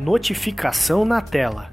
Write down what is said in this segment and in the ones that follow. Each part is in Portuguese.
Notificação na tela.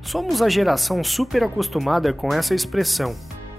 Somos a geração super acostumada com essa expressão,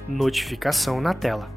notificação na tela.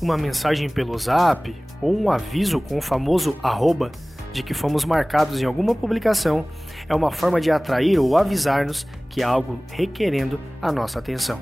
Uma mensagem pelo zap ou um aviso com o famoso arroba de que fomos marcados em alguma publicação é uma forma de atrair ou avisar-nos que há algo requerendo a nossa atenção.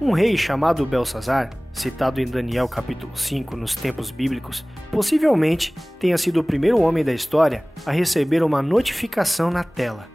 Um rei chamado Belsazar citado em Daniel capítulo 5 nos tempos bíblicos, possivelmente tenha sido o primeiro homem da história a receber uma notificação na tela.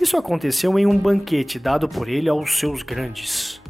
Isso aconteceu em um banquete dado por ele aos seus grandes.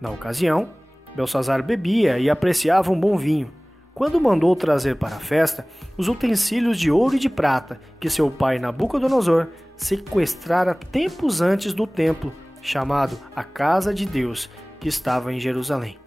Na ocasião, Belsazar bebia e apreciava um bom vinho, quando mandou trazer para a festa os utensílios de ouro e de prata que seu pai Nabucodonosor sequestrara tempos antes do templo, chamado a Casa de Deus, que estava em Jerusalém.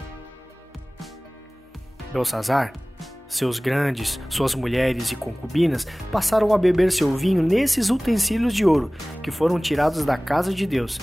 Belsazar, seus grandes, suas mulheres e concubinas passaram a beber seu vinho nesses utensílios de ouro que foram tirados da casa de Deus.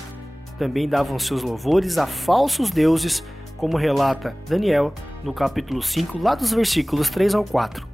Também davam seus louvores a falsos deuses, como relata Daniel no capítulo 5, lá dos versículos 3 ao 4.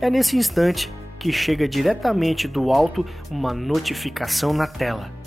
É nesse instante que chega diretamente do alto uma notificação na tela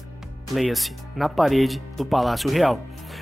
leia-se, na parede do Palácio Real.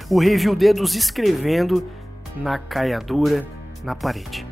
O rei viu dedos escrevendo na caiadura na parede.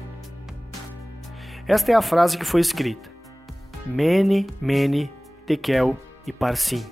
Esta é a frase que foi escrita: Mene, Mene, Tekel e Parsim.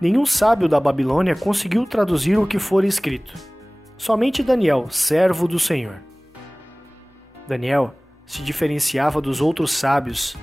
Nenhum sábio da Babilônia conseguiu traduzir o que fora escrito. Somente Daniel, servo do Senhor. Daniel se diferenciava dos outros sábios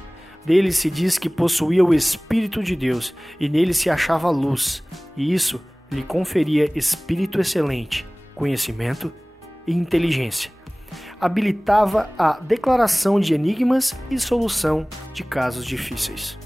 dele se diz que possuía o Espírito de Deus e nele se achava luz, e isso lhe conferia espírito excelente, conhecimento e inteligência. Habilitava a declaração de enigmas e solução de casos difíceis.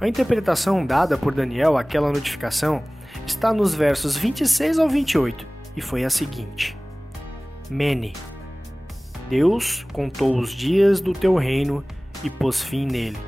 A interpretação dada por Daniel àquela notificação está nos versos 26 ao 28 e foi a seguinte: Mene Deus contou os dias do teu reino e pôs fim nele.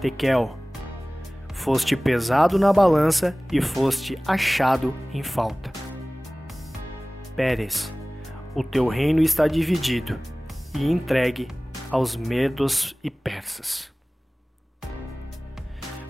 Tekel, foste pesado na balança e foste achado em falta. Pérez, o teu reino está dividido e entregue aos medos e persas.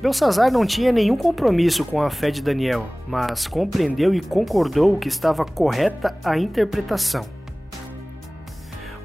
Belsazar não tinha nenhum compromisso com a fé de Daniel, mas compreendeu e concordou que estava correta a interpretação.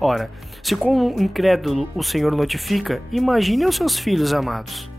Ora, se com um incrédulo o Senhor notifica, imagine os seus filhos amados.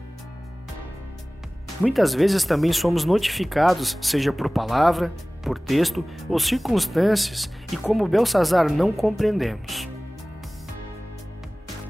Muitas vezes também somos notificados, seja por palavra, por texto ou circunstâncias, e como Belsazar não compreendemos.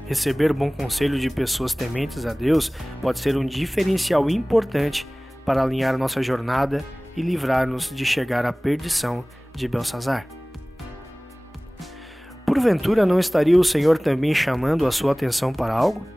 Receber bom conselho de pessoas tementes a Deus pode ser um diferencial importante para alinhar nossa jornada e livrar-nos de chegar à perdição de Belsazar. Porventura não estaria o Senhor também chamando a sua atenção para algo?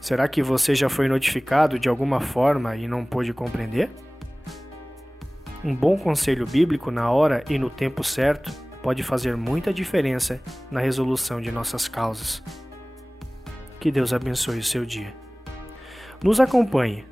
Será que você já foi notificado de alguma forma e não pôde compreender? Um bom conselho bíblico na hora e no tempo certo pode fazer muita diferença na resolução de nossas causas. Que Deus abençoe o seu dia. Nos acompanhe.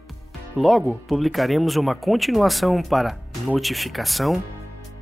Logo publicaremos uma continuação para notificação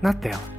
na tela.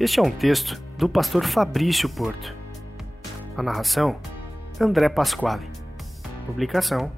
Este é um texto do pastor Fabrício Porto. A narração, André Pasquale. Publicação,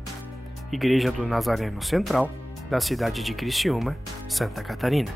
Igreja do Nazareno Central, da cidade de Criciúma, Santa Catarina.